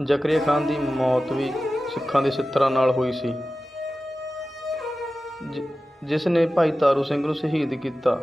ਜ਼ਕਰੀਆ ਖਾਨ ਦੀ ਮੌਤ ਵੀ ਸਿੱਖਾਂ ਦੇ ਸਿੱਤਰਾਂ ਨਾਲ ਹੋਈ ਸੀ। ਜਿਸ ਨੇ ਭਾਈ ਤਾਰੂ ਸਿੰਘ ਨੂੰ ਸ਼ਹੀਦ ਕੀਤਾ,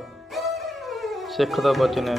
ਸਿੱਖ ਦਾ ਬਚਨ ਹੈ।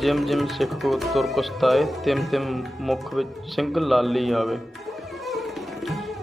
ਜਿਮ ਜਿਮ ਸਿੱਖ ਕੋ ਤੁਰਕਸਤਾਏ ਤਿਮ ਤਿਮ ਮੁਖ ਵਿੱਚ ਸਿੰਘ ਲਾਲੀ ਆਵੇ।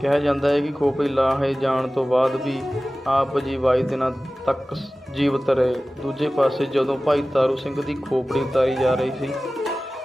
ਕਿਹਾ ਜਾਂਦਾ ਹੈ ਕਿ ਖੋਪੜੀ ਲਾਹੇ ਜਾਣ ਤੋਂ ਬਾਅਦ ਵੀ ਆਪ ਜੀ 22 ਦਿਨਾਂ ਤੱਕ ਜੀਵਤ ਰਹੇ। ਦੂਜੇ ਪਾਸੇ ਜਦੋਂ ਭਾਈ ਤਾਰੂ ਸਿੰਘ ਦੀ ਖੋਪੜੀ ਉਤਾਰੀ ਜਾ ਰਹੀ ਸੀ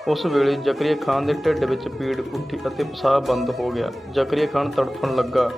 ਉਸ ਵੇਲੇ ਜ਼ਕਰੀਆ ਖਾਨ ਦੇ ਢਿੱਡ ਵਿੱਚ ਪੀੜ ਉੱਠੀ ਅਤੇ ਪਿਸ਼ਾਬ ਬੰਦ ਹੋ ਗਿਆ। ਜ਼ਕਰੀਆ ਖਾਨ ਤੜਫਣ ਲੱਗਾ।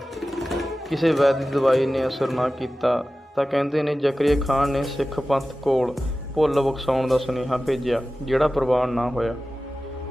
ਕਿਸੇ ਵੈਦ ਦਵਾਈ ਨੇ ਅਸਰ ਨਾ ਕੀਤਾ, ਤਾਂ ਕਹਿੰਦੇ ਨੇ ਜ਼ਕਰੀਆ ਖਾਨ ਨੇ ਸਿੱਖ ਪੰਥ ਕੋਲ ਭੁੱਲ ਬਖਸ਼ਾਉਣ ਦਾ ਸੁਨੇਹਾ ਭੇਜਿਆ, ਜਿਹੜਾ ਪ੍ਰਵਾਨ ਨਾ ਹੋਇਆ।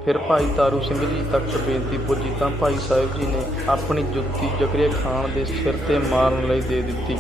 ਫਿਰ ਭਾਈ ਤਾਰੂ ਸਿੰਘ ਜੀ ਤੱਕ ਬੇਨਤੀ ਪੁੱਜੀ ਤਾਂ ਭਾਈ ਸਾਹਿਬ ਜੀ ਨੇ ਆਪਣੀ ਜੁੱਤੀ ਜ਼ਕਰੀਆ ਖਾਨ ਦੇ ਸਿਰ ਤੇ ਮਾਰਨ ਲਈ ਦੇ ਦਿੱਤੀ।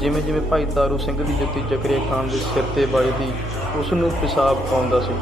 ਜਿਵੇਂ ਜਿਵੇਂ ਭਾਈ ਤਾਰੂ ਸਿੰਘ ਦੀ ਜੁੱਤੀ ਜ਼ਕਰੀਆ ਖਾਨ ਦੇ ਸਿਰ ਤੇ ਵੱਜਦੀ, ਉਸ ਨੂੰ ਪਿਸ਼ਾਬ ਪਾਉਂਦਾ ਸੀ।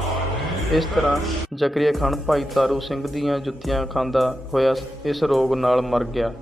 ਇਸ ਤਰ੍ਹਾਂ ਜ਼ਕਰੀਆ ਖਾਨ ਭਾਈ ਤਾਰੂ ਸਿੰਘ ਦੀਆਂ ਜੁੱਤੀਆਂ ਖਾਂਦਾ ਹੋਇਆ ਇਸ ਰੋਗ ਨਾਲ ਮਰ ਗਿਆ।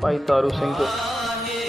ਭਾਈ ਤਾਰੂ ਸਿੰਘ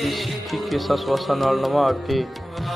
ਦੀ ਸਿੱਖੀ ਕੇਸਾ ਸਵਾਸਾ ਨਾਲ ਨਵਾ ਕੇ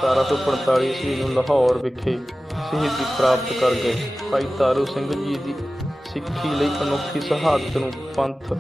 1745 ਈਸਵੀ ਨੂੰ ਲਾਹੌਰ ਵਿਖੇ ਸ਼ਹੀਦੀ ਪ੍ਰਾਪਤ ਕਰ ਗਏ। ਭਾਈ ਤਾਰੂ ਸਿੰਘ ਜੀ ਦੀ ਸਿੱਖੀ ਲਈ ਅਨੋਖੀ ਸ਼ਹਾਦਤ ਨੂੰ ਪੰਥ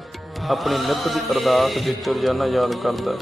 ਆਪਣੀ ਨਿੱਤ ਦੀ ਅਰਦਾਸ ਵਿੱਚ ਰੋਜ਼ਾਨਾ ਯਾਦ ਕਰਦਾ ਹੈ।